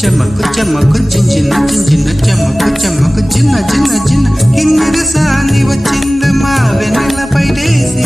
చెమ్మకు చెమ్మకు చించిన చించిన చెమ్మకు చెమ్మకు చిన్న చిన్న చిన్న కిన్నెర సాని వచ్చిందమ్మా వెన్నెల పైడేసి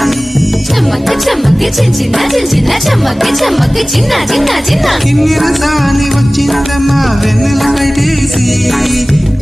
చెమ్మకి చెమ్మకి చిన్న చిన్న చెమ్మకి చెమ్మకి చిన్న చిన్న చిన్న. కిన్నెర సాని వచ్చిందమ్మా వెన్నెల పైడేసి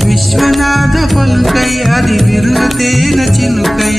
విశ్వనాథ పలుకై అది విరుగతేన చిలుకై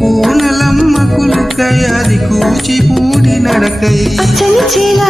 కూనలమ్మ కులుకై అది కూచిపూడి నడకై. పచ్చని చీల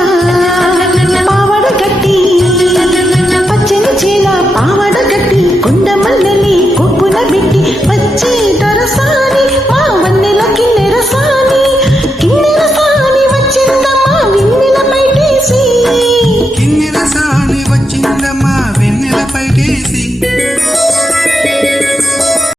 వచ్చిందమ్మా వెన్నెల పైటేసి